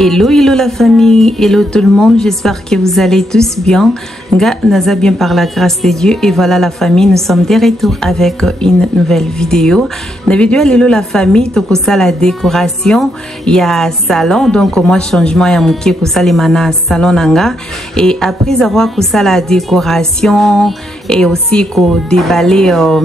Hello, hello la famille, hello tout le monde, j'espère que vous allez tous bien. Nga Naza bien par la grâce de Dieu et voilà la famille, nous sommes de retour avec une nouvelle vidéo. La vidéo hello la famille, tout ça la décoration, il y a salon donc moi changement ya mukie pour ça les manas salon nanga et après avoir ko ça la décoration et aussi ko déballer euh,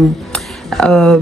Euh,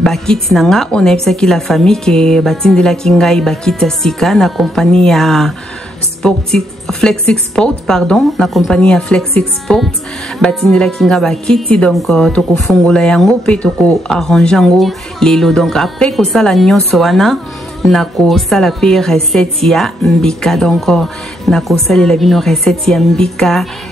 bakiti na nga oyo nayebisaki la famille ke batindelaki ngai bakiti ya sika na kompani ya sportif flexix sport pardon na kompani ya flexix sport batindelaki nga bakiti donc uh, tokofungola yango mpe tokoarrange yango lelo donc après kosala nyonso wana nakosala mpe recette ya mbika donc uh, nakosalela bino recette ya mbika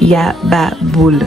ya baboule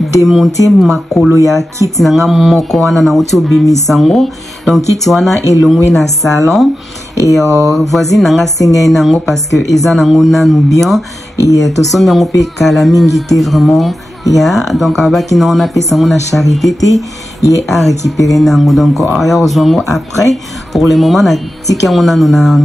demonte makolo ya kiti na nga moko wana nauti obimisa yango donc kiti wana elongwe na salon e uh, voisine na nga asengai na yango parce que eza nango nanu bien e uh, tosombi yango mpe kala mingi te vraiment ya donc abaki na wana apesa yango na charité te ye arécupere na yango donc ayokozwa yango après pour le moment natiki yango nanu na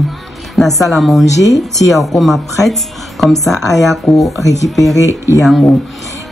nasala manger tia okoma prête comme ça aya ko récupérer yango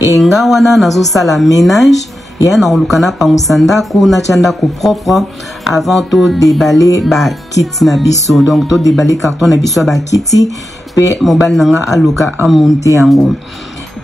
e nga wana nazosala ménage ya nakoluka napangusa ndako natya ndako propre avant todebale bakiti na biso donc todebale carton na biso ya bakiti mpe mobali na nga aluka amonte yango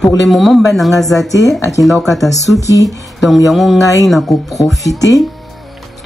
pour le moment mobali na nga aza te akenda kokata suki donc yango ngai nakoprofite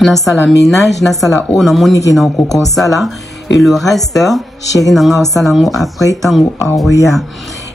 nasala ménage nasala oyo namoni ke nakokoka kosala et le reste chéri na ngai osala yango après ntango aoya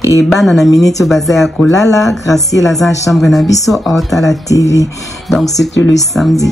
e bana na miniti oyo baza ya kolala graciel aza na chambre na biso aotala tv donc surtout le samedi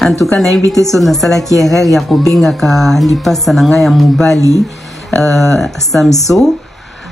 en tout cas nayebi te so nasalaki erreur ya kobengaka lipasa na ngai ya mobali uh, samso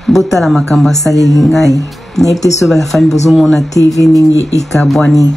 botala makambo asaleli ngai nayebi te so balafami bozomona tv ndenge ekabwani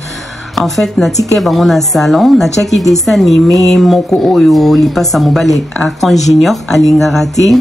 en fait natike bango na salon natiaki dessin anime moko oyo lipasa mobali archange junior alingaka te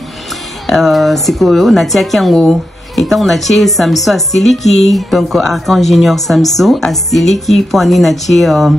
uh, sikoyo natiaki yango ntango natie samso asiliki donc arcan junior samso asiliki mpo ani natie uh,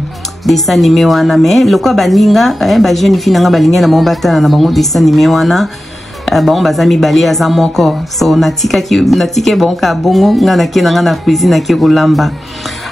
dessin anime wana mais lokola baninga eh, bajeune fille na ngai balingi na bango batala na bango dessin anime wana eh, bango baza mibale aza moko so natike bango kaka bongo ngai nake na ngai na cuisine ake kolamba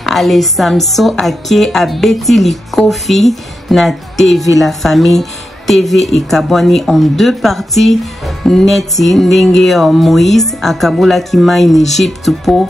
ale samso ake abeti likofi na tv la famille TV ekabwani en deux parties neti ndenge euh, Moïse akabolaki mai na Egypte mpo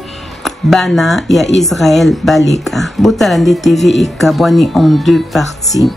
bana ya Israël baleka. Botala nde TV ekabwani en deux parties.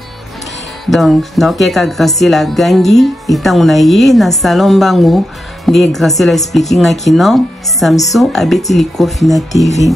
Donc naokeka Graciela agangi etango na ye na salon mbango nde Graciela explique nga kino Samson abeti likofi na TV.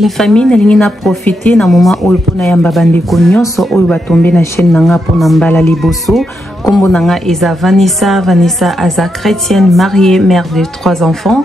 la famille nalingi na profite na moment oyo mpo nayamba bandeko nyonso oyo batombe na chaîne na nga mpo na mbala liboso nkombo na nga eza vanessa vanessa aza chrétienne mariée mère de trois enfants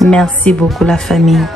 Merci beaucoup la famille.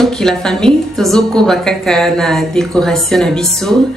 Ok la famille, tozokoba kaka na décoration na biso.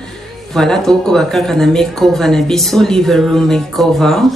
Voilà, tozokoba kaka na makeover na biso, living room makeover.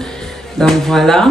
Donc voilà.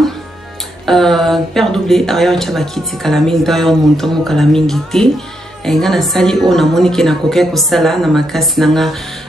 Euh, père double ayo tya bakiti kala mingi to ayo monto yango kala mingi te eh, nga nasali oyo namoni ke nakoki kosala na makasi na nga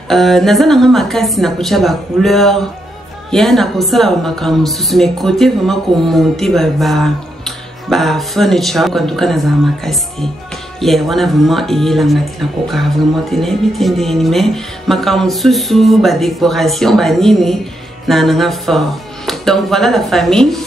euh, naza na nga makasi na kotya bacouleur ya na kosala bamakambo mosusu mais kote vraiment komonte ba, ba, ba furniture en tout cas nazala makasi te ye yeah, wana vraiment eyelanga te nakoka vraiment te nayebi te ndeni mais makambo mosusu badécoration banini na nanga fort donc voilà la famille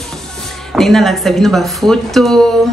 ndenge nalakisa bino bafoto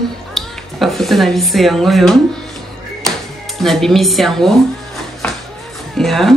bafoto na biso yango oyo nabimisi yango ya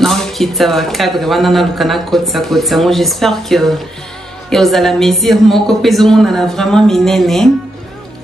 naokita bacadre wana naluka nakotisa kotisa yango j'espère que eozala mesure moko mpe ezomonana vraiment minene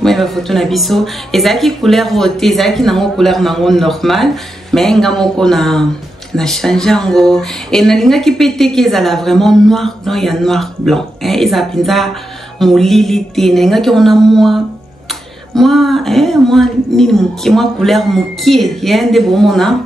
moi bafoto na biso ezalaki couleur oyo te ezalaki nango couleur nango normal mai nga moko na na change yango e nalingaki mpe te ke ezala vraiment noir blanc ya noir blanc ezala mpenza molili te nalingaki yango na mwa mwa eh, mwa nini mokie mwa couleur mokie ye nde bomona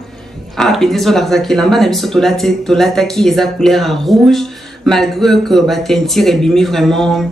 awa mpenza ezolakisaka elamba na biso tolati tolataki eza couleur ya rouge malgré que bateinture ebimi vraiment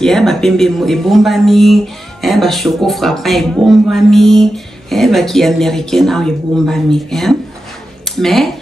ye yeah, bapembe ebombami eh, bachoco frappant ebombami eh, baki américaine awa ebombami eh. mais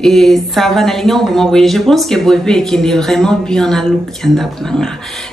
et ça va nalingi yango vraiment boye je pense que boye mpe ekende vraiment bien na look ya ndako na nga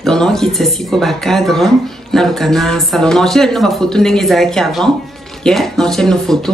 donc naokitisa siko bacadre naluka na salon naotyela bino bafoto ndenge ezalaki avant ye naotyela bino foto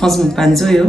pense mopanzi oyo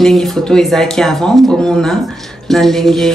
ndenge foto ezalaki avant bomona na ndenge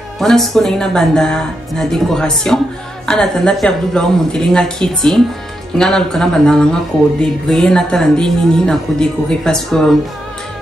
wana sikoyo nangi nabanda na décoration ana tanda père double aomontele nga kiti nga naluka nabanda nanga kodebraye natala nde nini nakodekore parce que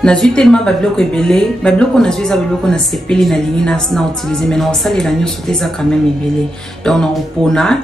nazwi telema babiloko ebele babiloko nazwi eza babiloko nasepeli nalingi na utilize mai nakosalela nyonso te eza quand même ebele donc nakopona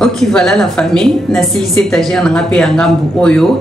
ok voilà la famille nasilisi étagère na nga mpe ya ngambu oyo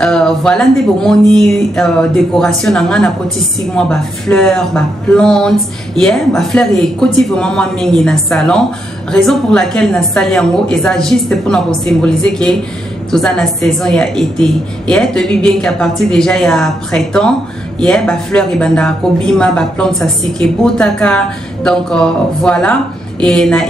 euh, voilà nde bomoni euh, décoration na nga nakotisi mwa bafleur baplante ye yeah, bafleur ekoti vraiment mwa mingi na salon raison pour laquelle nasali yango eza juste mpona kosymbolize ke toza na saison ya été ye yeah, toyebi bien ke à partir déjà ya printemps ye yeah, bafleur ebandaka kobima baplante ya sika ebotaka donc uh, voilà e na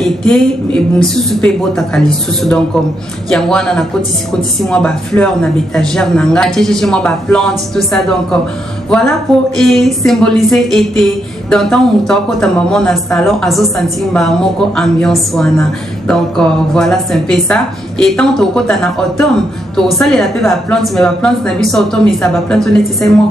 ete mosusu mpe ebotaka lisusu donc euh, yango wana nakotisi kotisi mwa bafleur na betagere na ngai atiecheche mwa baplante tout ça donc euh, voilà mpo esymbolize ete donc ntango moto akota mama na salon azosanti mbaa moko ambiance wana donc euh, voilà c'est un peu ça etant tokokɔta na automne tokosalela mpe baplante mai baplante na biso otomisa baplante oyo neti esali mwa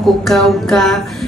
kokauka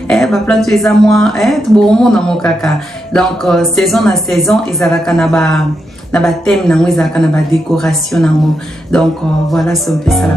eh, baplante oyo eza mwa eh, bokomona ngo kaka donc euh, saison na saison ezalaka na ba na bathème nango ezalaka na badécoration nango donc euh, voilà so mpe esala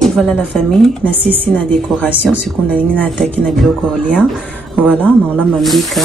Et voilà la famille, na sisi na décoration, ce qu'on a mis na attaqué na biloko Orléans. Voilà, na olamba mbika.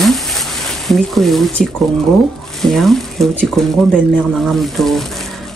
Mbiko euti Congo, ya, euti Congo, belle-mère na nga moto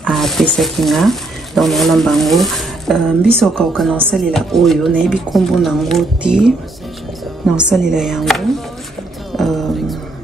a pesaki nga. Donc na olamba ngo, euh, mbisa okauka na osalela oyo, nayebi kombo na ngo te, na osalela yango. Euh,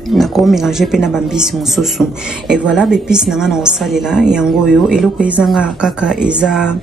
nakomelange mpe na bambisi mosusu e voilà baepice na ngai nakosalela yango oyo eloko ezanga kaka eza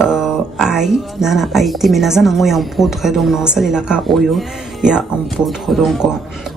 uh, ai na na ai te mai naza nango ya empoudre donc nakosalelaka oyo ya empoudre donc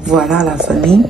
voilà la famille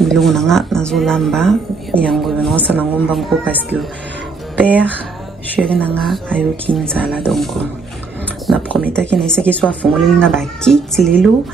biloko na nga nazolamba yango oyo nakosala yango mba moko parce que père chéri na nga ayoki nzala donc naprometaki na ye soki so afongoleli nga bakite lelo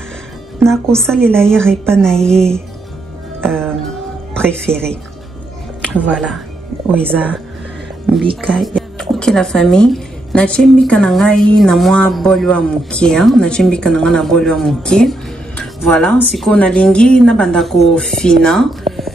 nakosalela ye repas na ye euh, préféré voilà oyo eza mbika ok la famille natie mbika na ngai na mwa bolo ya moke natie mbika na ngai na bolo ya moke voilà sikoyo nalingi nabanda kofina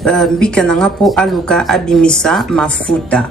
uh, mbika na ngai mpo aluka abimisa mafuta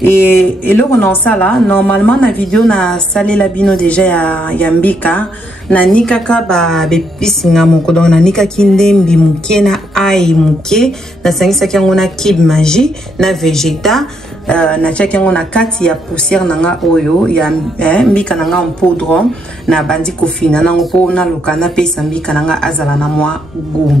et eloko na osala normalement na video nasalela bino deja ya, ya mbika nanikaka baepisi nga moko donc nanikaki ndembi moke na ai moke nasangisaki yango na kibe magie na vegeta Uh, natiaki yango na kati ya poussière na nga oyo ya eh, mbika na nga mpodre nabandi kofina nango mpo naluka napesa mbika na nga azala na mwa gout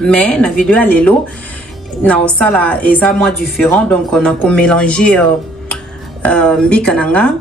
mais na video ya lelo na osala eza mwa différent donc na ko mélanger euh, euh, mbika na nga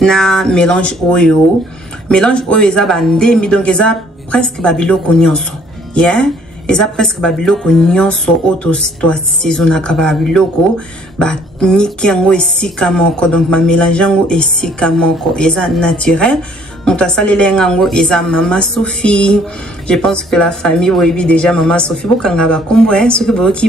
na mélange oyo mélange oyo eza ba ndembi donc eza presque ba biloko nyonso yeah eza presque ba biloko nyonso oyo tosituasizonaka ba biloko baniki yango esika moko donc bamélange yango esika moko eza naturel moto asalela ye ngango eza mama sophie je pense que la famille boyebi déjà mama sophie bokanga bakombo e soki boyoki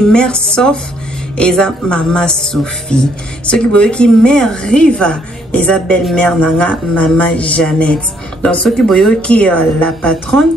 mare sof eza mama sophie soki boyoki mare riva eza belle mare na nga mama jeannette donc soki boyoki euh, la patronne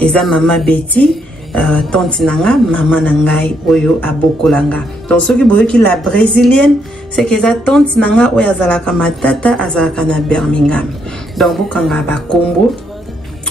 eza mama betty Uh, tante na nga mama na ngai oyo abokola nga donc soki boyoki la brésilienne seke eza tante na nga oyo azalaka matata azalaka na birmingham donc bokanga bakombo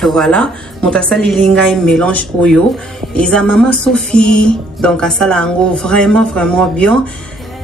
voilà moto asaleli ngai mélange oyo eza mama sophie donc asala yango vraiment vraiment bien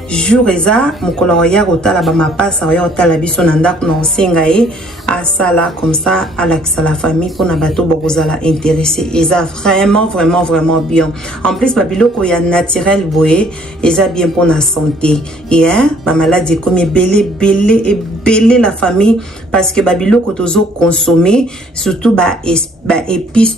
jour eza mokolo oya kotala bamapasa oya kotala biso na ndako na osenga ye asala comme ça alakisa la famille mpona bato bokozala interesse eza vraiment vraiment vraiment bien en plus babiloko ya naturel boye eza bien mpona santé ye bamaladi ekomi ebele ebele ebele la famille parce que babiloko tozo consomme surtout baesprit baépice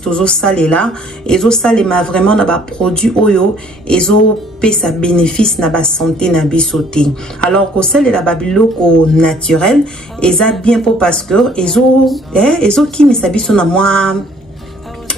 tozosalela ezosalema vraiment na baproduit oyo ezopesa bénéfice na basanté na biso te alors kosalela babiloko naturel eza bien mpo parce que ezo eh, ezokimisa biso na mwa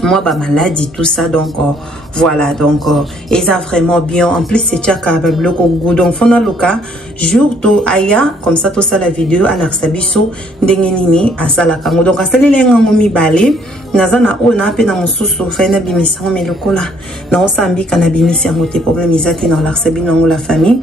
mwa bamaladi tout ça donc euh, voilà donc euh, eza vraiment bien en plus etiaka babiloko gout donc fo naluka jour to aya comme ça tosala video alakisa biso ndenge nini asalaka yango donc asaleli yanga yango mibale naza na oyo naa mpe na mosusu fai nabimisa yango me lokola naosala mbika nabimisi yango te problème eza te na olakisa bino yango la famille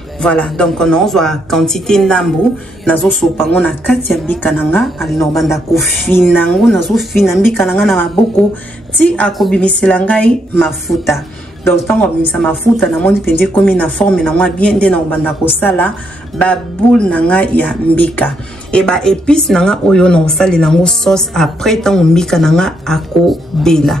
voilà donc naozwa quantité ndambu nazosopa yango na kati ya mbika na nga alino banda kofina yango nazofina mbika na nga na maboko ti akobimisela ngai mafuta donc ntango abimisa mafuta namoni mpenza ekomi na forme na mwa bien nde nakobanda kosala baboule na ngai ya mbika e ba épice na nga oyo nakosalela yango sauce après ntango mbika na nga akobela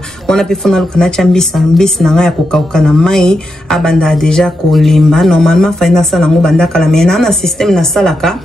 wana mpe fo naluka natya mbisi na ngai ya kokauka na mai abanda deja kolemba normalement fai nasala yango banda kala mai naa na systeme nasalaka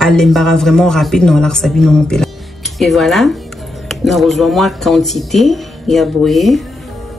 alembaka vraiment rapide nakolakisa bino yango mpela e voilà nakozwa mwa quantité ya boye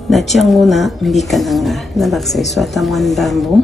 natia yango na mbika na nga nalakisa eso ata mwa ndambo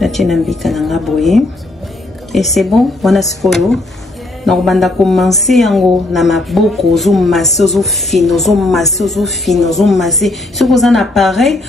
natie na mbika na nga boye e c'est bon wana sikoyo nakobanda komanse yango na maboko ozomase ozofina ozomase ozofina ozomase soki oza na pareil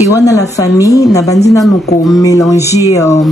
Et wana la famille, na bandi nanu ko mélanger euh,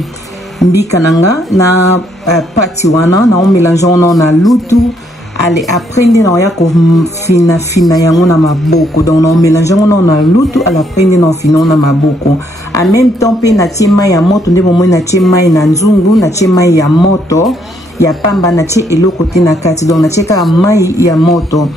mbika na nga na euh, pati wana na o mélanger wana na lutu ale après nde naoya kofinafina yango na maboko donc naomelange yango nao na lutu ale après nde naofina yango na maboko en même temps mpe natie mai ya moto nde bomoi natie mai na nzungu natie mai ya moto ya pamba natie eloko te na kati donc natie kaka mai ya moto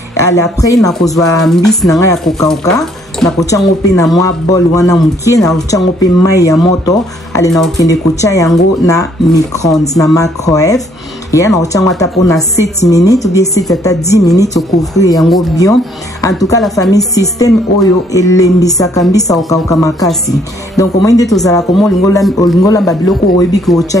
ale après nakozwa mbisi na ngai ya kokauka nakotya yango mpe na mwa bol wana moke nakotya yango mpe mai ya moto ale nakokende kotya yango na micronde na macroeve ya nakotya yango ata mpona 7 minutes obie 7 ata 10 minutes ocouvrir yango bien en tout cas la famille système oyo elembisaka mbisa okauka makasi donc omoi nde tozala koma olingi olamba biloko oyebi ke otya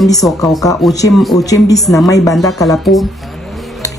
mbisa okauka otye mbisi na mai banda kala mpo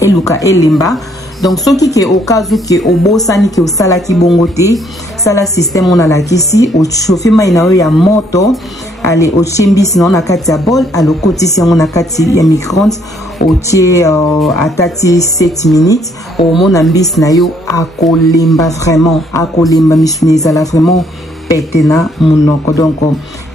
eluka elemba donc soki ke okazu ke obosani ke osalaki bongo te sala système oyo nalakisi ochauffe mai na yo ya moto ale otie mbisi na yo na kati ya bol ale okotisi yango na kati ya micronde otie uh, ata ti 7 minutes omona mbisi na yo akolemba vraiment akolemba misuni ezala vraiment pete na monoko donc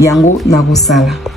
yango nakosala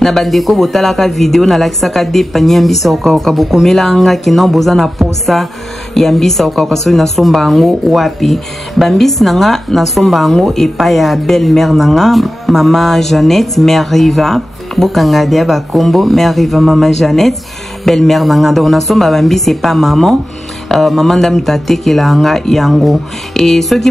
na bandeko botalaka video nalakisaka de panie ya mbisa okaoka bokomela nga kino boza na posa ya mbisa okaoka soki nasomba yango wapi bambisi na nga nasomba yango epai ya belle mare na nga mama jeannette mare riva bokanga dia bakombo mare riva mama jeannette belle mère na nga donc nasomba bambisi epa maman uh, mama ndamtu atekela nga yango e soki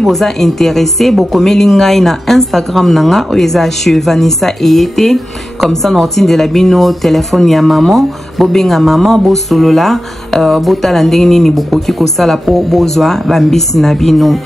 boza interesse bokomeli ngai na instagram na nga oyo eza chez vanessa eye te comme ça naotindela bino telefone ya maman bobenga maman bosolola uh, botala ndenge nini bokoki kosala mpo bozwa bambisi na bino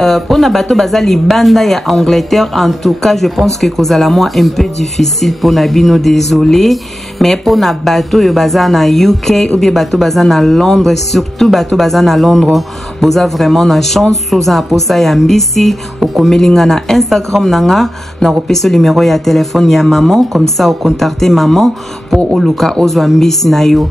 Euh, mpo na bato baza libanda ya angleterre en tout cas je pense que kozala mwa un peu difficile mpo na bino désolé mais mpo na bato oyo baza na uk ou bien bato baza na londres surtout bato baza na londres boza vraiment na chance oza na posa ya mbisi okomeli nga na instagram na nga nakopesa numero ya telefone ya maman comme ça ocontacte maman mpo oluka ozwa mbisi na yo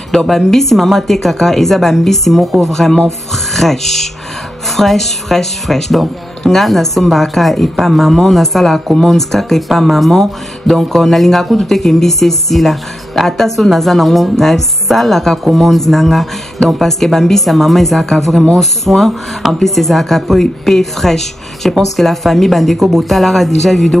donc bambisi mama atekaka eza bambisi moko vraiment fraîche fraîche fraîche fraîche donc nga nasombaka epa maman nasala commande kaka epa maman donc euh, nalingaka kutu te ke mbisi esila ata so naza nango nasalaka commande na nga donc parce que bambisi ya mama ezalaka vraiment soin en plus ezalaka pe fraîche je pense que la famille bandeko botalaka déjà video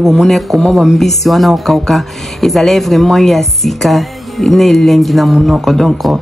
bomona comment bambisi wana okauka ezalai vraiment ya sika na elengi na monoko donc euh,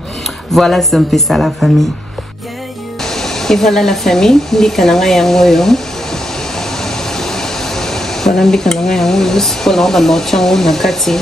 voilà c'est un peu ça la famille Et voilà la famille, mbika na ngai yango oyo. Wana mbika na ngai yango oyo sikoyo naoba naotya yango na kati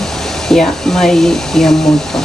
ya mai ya moto.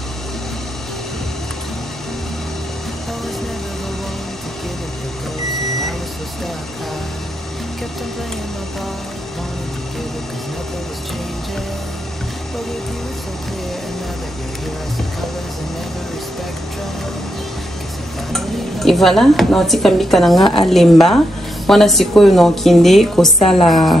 et voilà naotika mbika na nga alemba wana sikoyo naokende kosala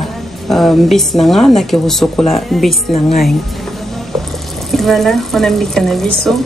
uh, mbisi na nga nake kosokola mbisi na ngai voilà wana mbika na biso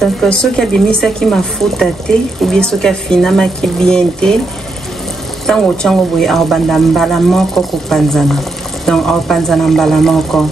donc soki abimisaki mafuta te oubien soki afinamaki bien te ntango otya yango boye akobanda mbala moko kopanzana donc akopanzana mbala moko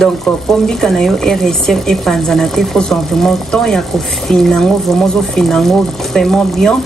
donc mpo mbika na yo ereusir epanzana te kozwa vraiment temps ya kofina yango vraiment ozofina yango vraiment bien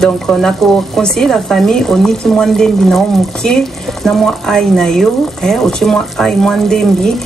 donc euh, na koconseille la famille oniki mwa ndembi na yo moke na mwa ai na yo eh, otye mwa ai mwa ndembi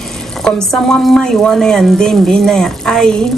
comme ça mwa mai wana ya ndembi na ya ai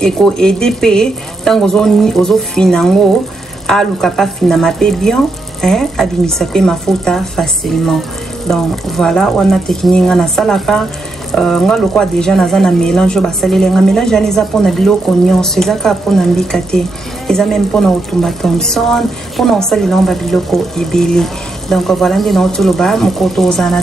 ekoaide mpe ntango ozofina yango ozo aluka mpe afinama mpe bien hein, abimisa mpe mafuta facilement donc voilà wana tekini nga nasalaka Uh, nga lokola deja naza na mélange oyo basaleli nga mélange wana eza mpona biloko nyonso eza kaka mpona mbika te eza meme mpona kotumba thomson mpona kosalela yango babiloko ebele donc voilà nde naotoloba mokolo tozala na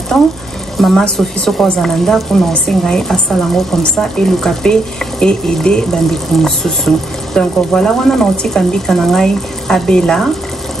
temps Maman Sophie soki oza na ndako na osenga ye asala yango comme ça eluka mpe e aide bandeko mosusu donc voilà wana na otika mbika na ngai abela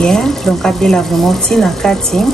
yeah. donc abela vraiment ti na kati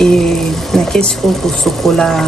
e nake sikoyo kosokola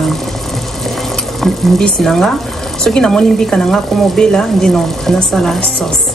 mbisi na nga soki namoni mbika na nga komobela nde nasala sauce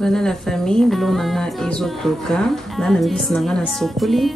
Voilà la famille, biloko na nga ezo toka, na na mbisi na nga na sokoli,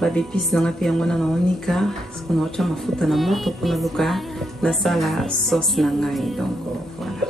ba bepisi na nga pe yango na naonika, siko na otya mafuta na moto mpo na luka na sala sauce na ngai donc voilà.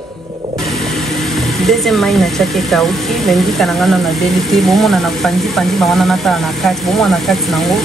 Deuxième mayi na tyaki ekauki, me mbika na nga nano abeli te, bomona na panzi panzi bango na natala na kati, bomona na kati na yango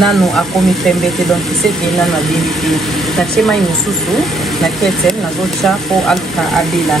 nano akomi pembe te donc seke nano abeli te. Natye mayi mosusu na ketele nazotya mpo aluka abela.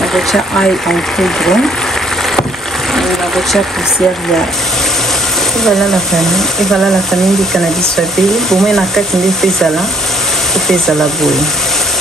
nakotya ai en poudre nakotya poussière ya evalalaka evalalaka mingi kana biso ya bele bomai na kati nde mpe ezala mpe ezala boye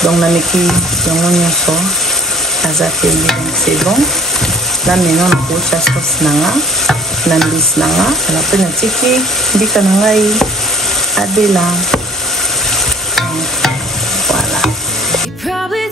donc nameki yango nyonso aza pembe donc c'est bon na meno nakotya sauce na nga na mbisi na nga ala mpe natiki mbika na ngai abela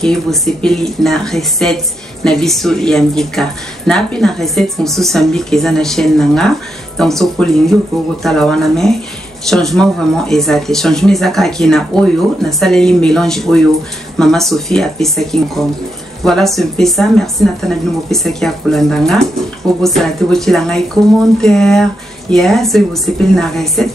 que bosepeli na recette na biso ya mbika na mpe na recette mosusu ya mbika eza na chaîne na nga donc soki olingi okoki kotala wana mais changement vraiment eza te changement eza kaka ke na oyo nasaleli mélange oyo mama sophie apesaki nkongo voilà se mpesa merci na ntan na bino bopesaki ya kolanda nga bobosana te botyela ngai commentaire ya soki bosepeli na recette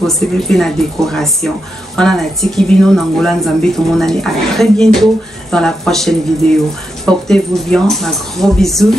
bosepeli mpe na décoration wana natiki bino na ngola nzambe tomonani à très bientôt dans la prochaine vidéo portez vous bien un gros bisou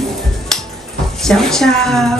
ciao ciao